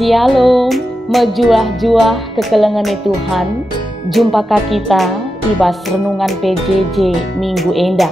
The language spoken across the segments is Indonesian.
Shalom, mejuah-juah kekelengan Tuhan. Jumpakah kita ibas renungan PJJ Minggu Endah.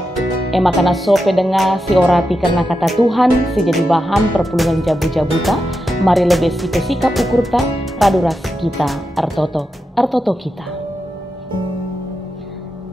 Ema karena sope dengar si orati karena kata Tuhan sejadi bahan perpuluhan jabu-jabuta. Mari lebih si pesikap ukurta raduras kita artoto, artoto kita.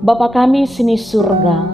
Bapa kami sini surga,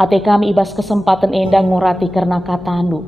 ate kami ibas kesempatan endah ngurati karena katandu.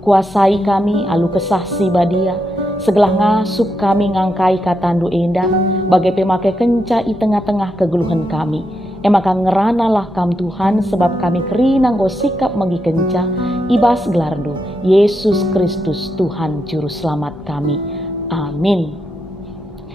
Kuasai kami alu kesah si badia, Segelah ngasuk kami ngangkai katandu endah, bagai pemakai kenca i tengah-tengah kegeluhan kami. Emaka ngeranalah kam Tuhan sebab kami kerina go sikap magi kenca, ibas gelardu, Yesus Kristus Tuhan Juru Selamat kami. Amin.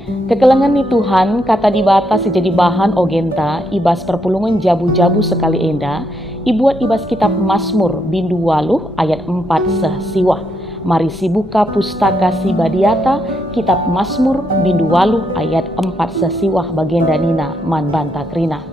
Kekelengan ni Tuhan kata dibatas jadi bahan ogenta ibas perpulungan jabu-jabu sekali enda ibuat ibas kitab Mazmur bindu waluh ayat 4 sesiwah Mari sibuka pustaka si Badiata, kitab Mazmur bindu walu ayat 4 sesiwah bagenda nina man banta krina.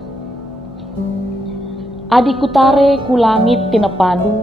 Adi kutare kulangit tinepandu,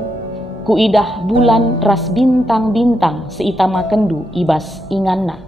kuidah bulan ras bintang-bintang seitama kendu ibas inganna.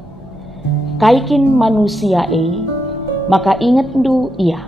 Kaikin manusia e, maka inget du ia.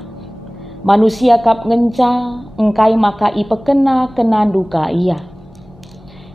Manusia kap ngenca, engkai maka ipekena kena duka ia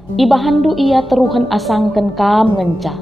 Ibahandu ia teruhan asangken kam ngenca.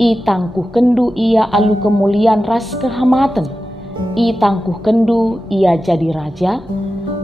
I tangkuh kendu ia alu kemulian ras kehamatan. I tangkuh kendu ia jadi raja.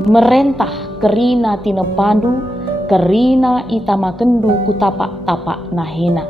Merentah kerina tinepandu, kerina itama kendu kutapak-tapak nahena.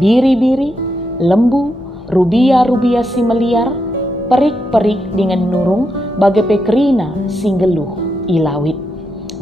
Biri-biri, lembu, rubia-rubia si meliar, perik-perik dengan nurung bagai pekerina singgeluh ilawit.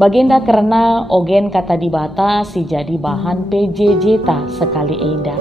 Bagenda karena ogen kata dibata si jadi bahan PJJ ta sekali enda.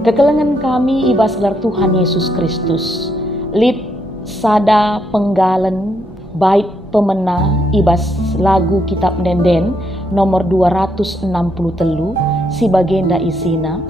Kekelengan kami ibas gelar Tuhan Yesus Kristus. Lid sada penggalen bait pemena ibas lagu kitab denden nomor 260 telu si bagenda isina.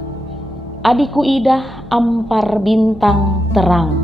Adiku idah ampar bintang terang,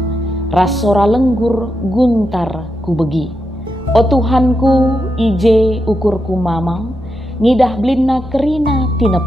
rasora lenggur guntar ku begi. O Tuhanku, ije ukurku mamang, ngidah blina kerina tina.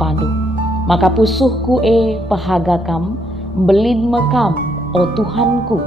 Maka pusuhku e pahagakam, belin mekam, o Tuhanku.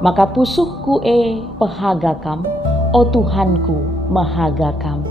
Maka pusuhku e pahagakam, o Tuhanku mahagakam.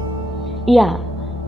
Ya,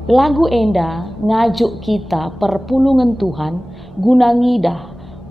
lagu enda ngajuk kita perpulungan Tuhan guna ngidah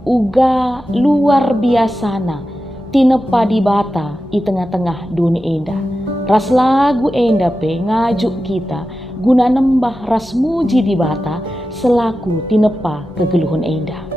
uga luar biasana tinepa di bata di tengah-tengah dunia endah Ras lagu endape ngajuk kita guna nembah ras muji di bata selaku tinepa kegeluhun endah.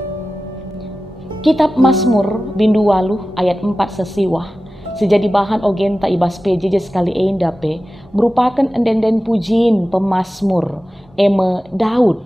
Kitab Mazmur bindu waluh ayat 4 sesiwah sejadi bahan ogenta ibas PJJ sekali endape merupakan endenden pujin pemasmur eme Daud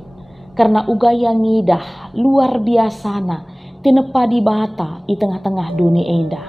karena ugaya ngidah luar biasana tinepa di bata di tengah-tengah dunia endah.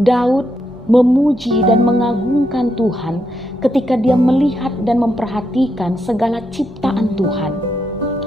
Daud memuji dan mengagungkan Tuhan ketika dia melihat dan memperhatikan segala ciptaan Tuhan.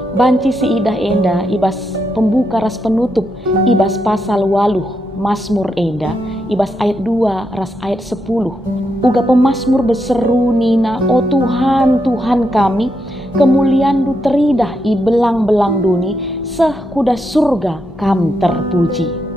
Banci si idah enda ibas pembuka ras penutup ibas pasal waluh Mazmur enda ibas ayat 2 ras ayat 10 uga pemasmur berseru nina o Tuhan Tuhan kami kemuliaan du teridah i belang-belang duni seh kuda surga kami terpuji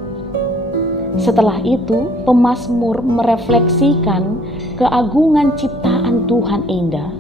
setelah itu, pemazmur merefleksikan keagungan ciptaan Tuhan Enda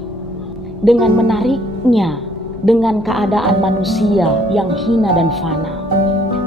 dengan menariknya dengan keadaan manusia yang hina dan fana.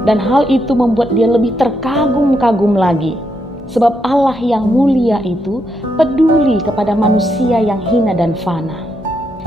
Dan hal itu membuat dia lebih terkagum-kagum lagi. Sebab Allah yang mulia itu peduli kepada manusia yang hina dan fana.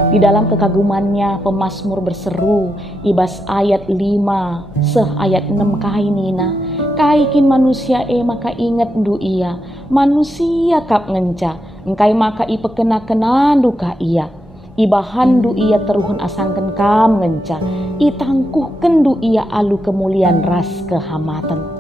Di dalam kekagumannya pemazmur berseru ibas ayat 5 seh ayat 6 kainina kaikin manusia e maka ingat du ia. Manusia kap ngenca engkai maka ipekena kena duka ia. Ibahan du ia teruhun asangken kam ngenca. Itangkuh kendu ia alu kemulian ras kehamatan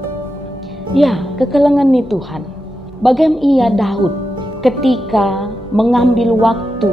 ya kekelengan nih Tuhan. Bagam ia Daud ketika mengambil waktu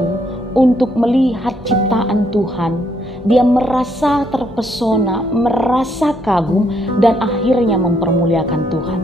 untuk melihat ciptaan Tuhan. Dia merasa terpesona, merasa kagum, dan akhirnya mempermuliakan Tuhan.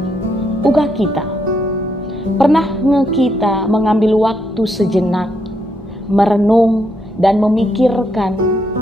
Uga kita, pernah nge kita mengambil waktu sejenak, merenung dan memikirkan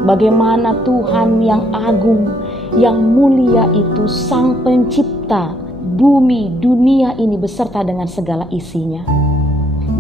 bagaimana Tuhan yang agung, yang mulia itu sang pencipta bumi dunia ini beserta dengan segala isinya.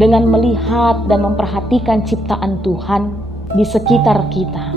Dengan melihat dan memperhatikan ciptaan Tuhan di sekitar kita.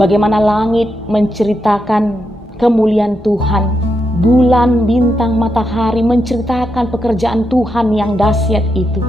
Bagaimana langit menceritakan kemuliaan Tuhan, bulan, bintang, matahari menceritakan pekerjaan Tuhan yang dahsyat itu.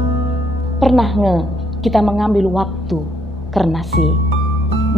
Pernah nge kita mengambil waktu karena sih.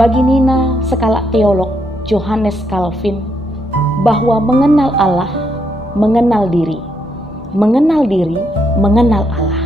Bagi Nina, skala teolog Johannes Calvin, bahwa mengenal Allah, mengenal diri. Mengenal diri, mengenal Allah.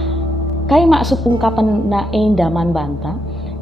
Kayak maksud ungkapan na endaman banta,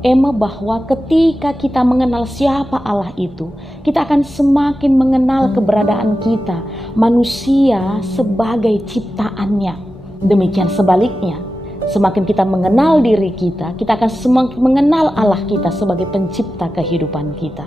Ema bahwa ketika kita mengenal siapa Allah itu, kita akan semakin mengenal keberadaan kita, manusia sebagai ciptaannya. Demikian sebaliknya, semakin kita mengenal diri kita, kita akan semakin mengenal Allah kita sebagai pencipta kehidupan kita.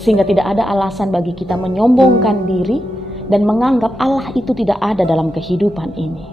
Sehingga tidak ada alasan bagi kita menyombongkan diri dan menganggap Allah itu tidak ada dalam kehidupan ini.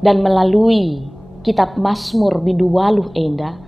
Dan melalui kitab Mazmur Biduwaluh Enda,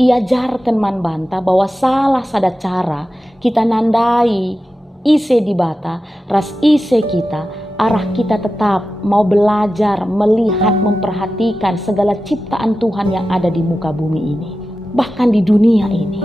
ia jarkan man banta bahwa salah sada cara kita nandai ise di bata ras ise kita arah kita tetap mau belajar melihat memperhatikan segala ciptaan Tuhan yang ada di muka bumi ini bahkan di dunia ini.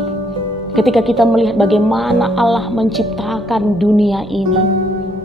Ketika kita melihat bagaimana Allah menciptakan dunia ini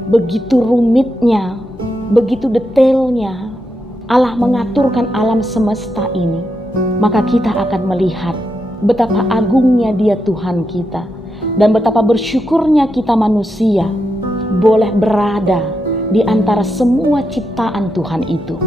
begitu rumitnya begitu detailnya Allah mengaturkan alam semesta ini maka kita akan melihat betapa agungnya Dia Tuhan kita dan betapa bersyukurnya kita manusia boleh berada di antara semua ciptaan Tuhan itu.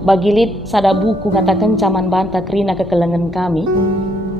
Bagi Lid, sada buku katakan caman banta kerina kekelengan kami,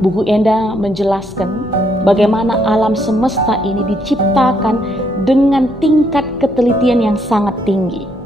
buku Enda menjelaskan bagaimana alam semesta ini diciptakan dengan tingkat ketelitian yang sangat tinggi.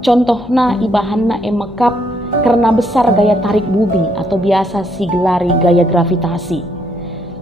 Contohnya ibahanna emekap karena besar gaya tarik bumi atau biasa sigelari gaya gravitasi.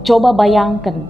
Coba bayangkan,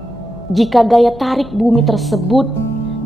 jika gaya tarik bumi tersebut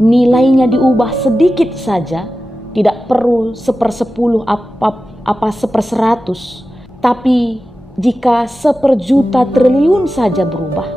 nilainya diubah sedikit saja, tidak perlu sepersepuluh apa, apa seperseratus, tapi jika seperjuta triliun saja berubah,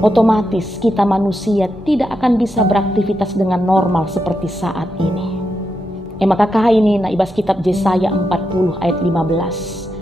otomatis kita manusia tidak akan bisa beraktivitas dengan normal seperti saat ini. Eh maka ini na ibas kitab Yesaya 40 ayat 15.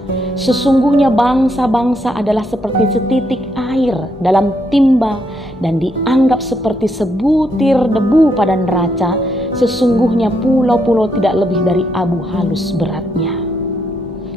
Sesungguhnya bangsa-bangsa adalah seperti setitik air dalam timba dan dianggap seperti sebutir debu pada neraca. Sesungguhnya pulau-pulau tidak lebih dari abu halus beratnya.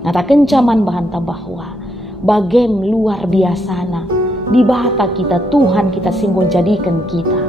Nata kencaman bahanta bahwa bagem luar biasana di bahata kita Tuhan kita singgung jadikan kita.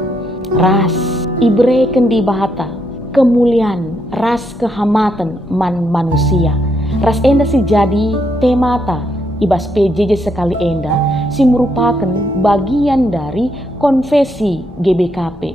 Ras ibreken di bahata kemuliaan, ras kehamatan man manusia. Ras enda si jadi temata ibas PJJ sekali enda si merupakan bagian dari konfesi GBKP.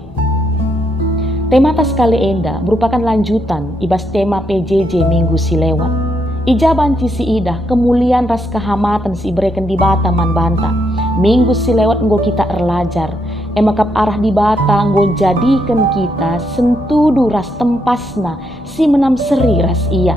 Temata sekali enda merupakan lanjutan ibas tema PJJ minggu si lewat. Ijaban si idah kemuliaan ras kehamatan si bereken di bata man banta. Minggu si lewat nggo kita erlajar. Emakap arah di bata nggo jadikan kita sentudu ras tempasna si menam seri ras iya.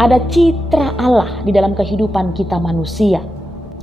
Ada citra Allah di dalam kehidupan kita manusia.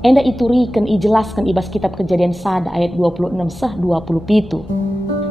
Enda iturikan ijelaskan ibas kitab kejadian sada ayat 26 sah 20 pitu.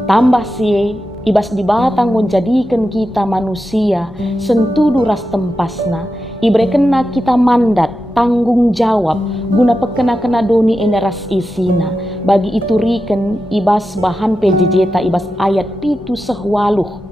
Tambah si ibas di batang menjadikan kita manusia sentudu ras tempasna. Ibre kena kita mandat tanggung jawab. Guna pekena kena doni eneras isina. Bagi itu riken ibas bahan pejejeta ibas ayat pitu sehwaluh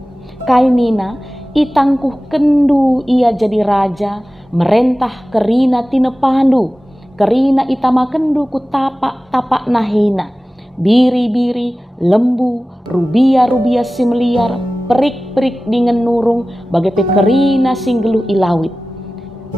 kainina itangkuh kendu ia jadi raja merentah kerina tinepandu kerina itama kendu ku tapak tapak nahina. Biri-biri, lembu, rubia-rubia simeliar, perik-perik dengan nurung, bagai pekerina singgelu ilawit.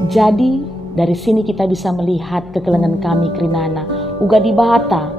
Jadi dari sini kita bisa melihat kekelengan kami Krinana, uga di Bata,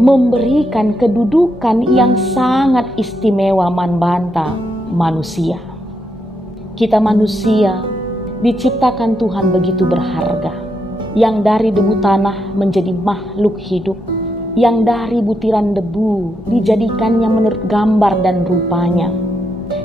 memberikan kedudukan yang sangat istimewa manbanta manusia. Kita manusia diciptakan Tuhan begitu berharga, yang dari debu tanah menjadi makhluk hidup, yang dari butiran debu dijadikannya menurut gambar dan rupanya.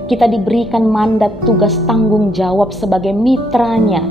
Kita diberikan mandat tugas tanggung jawab sebagai mitranya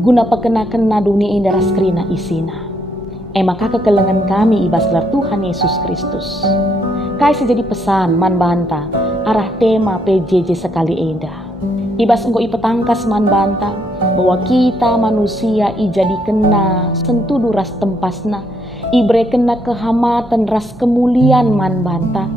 guna pekena-kena dunia indera skrina isina. Eh maka kekelengan kami ibas gelar Tuhan Yesus Kristus. Kai jadi pesan man banta arah tema PJJ sekali enda. Ibas engko ipetangkas man banta bahwa kita manusia i jadi kena sentuh ras tempasna ibre kena kehamatan ras kemuliaan man banta.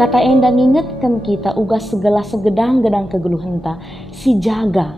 Kata enda ngingetkan kita uga segala segedang-gedang kegeluhenta si jaga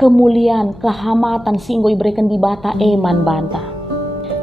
kemuliaan kehamatan singgo ibrekan di bata eman banta.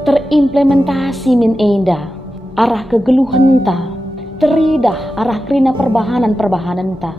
Terimplementasi min enda arah kegeluhan ta, teridah arah kerina perbahanan perbahanan ta.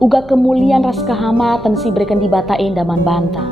Uga kemuliaan ras kehamatan si berikan di bata endaman banta.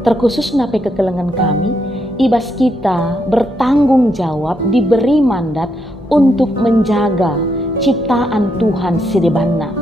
Terkhusus nape kekelengan kami, ibas kita bertanggung jawab diberi mandat untuk menjaga ciptaan Tuhan si debanna.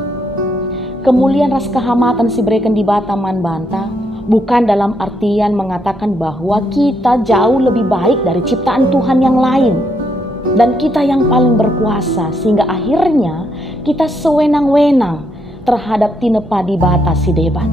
Kemuliaan ras kehamatan si berikan di bata man banta bukan dalam artian mengatakan bahwa kita jauh lebih baik dari ciptaan Tuhan yang lain dan kita yang paling berkuasa sehingga akhirnya kita sewenang-wenang terhadap tinepa di bata si deban.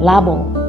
Labo.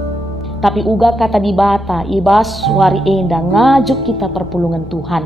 Tapi uga kata di bata ibas wari enda ngajuk kita perpulungan Tuhan.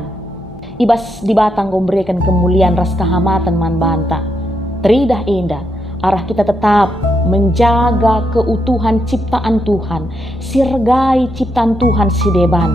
Ibas di batang memberikan kemuliaan ras kehamatan man banta. Teridah enda arah kita tetap menjaga keutuhan ciptaan Tuhan, sirgai ciptaan Tuhan si deban.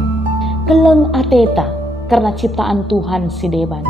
Keleng ateta karena ciptaan Tuhan si Deban.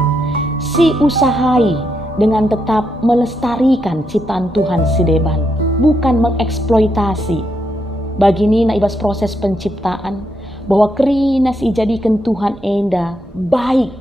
Si usahai dengan tetap melestarikan ciptaan Tuhan si Deban, bukan mengeksploitasi. Bagi Nina ibas proses penciptaan, bahwa kerina si jadikan Tuhan enda baik,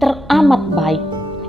teramat baik.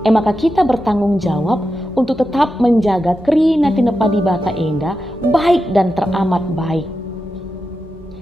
Eh maka kita bertanggung jawab untuk tetap menjaga kerina tinepa di bata enda baik dan teramat baik.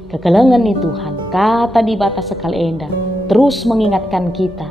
Kekelengan nih Tuhan, kata di batas sekali enda, terus mengingatkan kita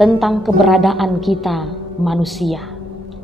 tentang keberadaan kita manusia.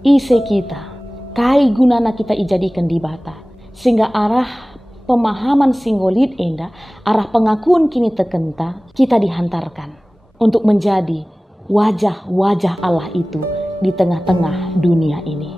Ise kita, kai gunana kita ijadikan di bata. Sehingga arah pemahaman singgolit enda, arah pengakuan kini tekenta, kita dihantarkan untuk menjadi wajah-wajah Allah itu di tengah-tengah dunia ini.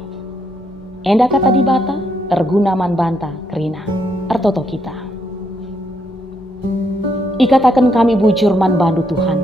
Enda kata di bata, tergunaman banta, kerina, artoto kita. Ikatakan kami bujur man bandu Tuhan.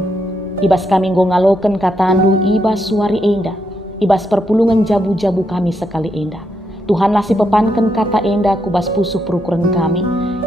Ibas kami ngaloken katandu ibas suari enda. Ibas perpulungan jabu-jabu kami sekali enda. Tuhan lasi pepankan kata enda kubas pusuh perukuran kami.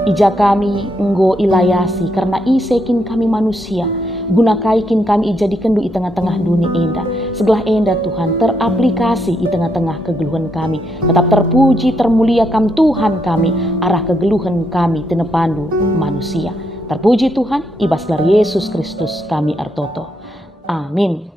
Ija kami nggo ilayasi karena isekin kami manusia. Guna kaikin kami ijadikan du i tengah-tengah dunia enda. Setelah enda Tuhan teraplikasi i tengah-tengah kegeluhan kami. Tetap terpuji termulia kam Tuhan kami. Arah kegeluhan kami tenepandu manusia. Terpuji Tuhan, ibas Yesus Kristus kami artoto. Amin.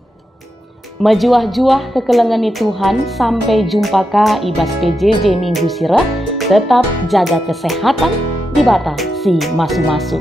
Majuah-juah kekelengan Tuhan, sampai jumpa ibas PJJ Minggu Sirah, tetap jaga kesehatan di bata si masu-masu.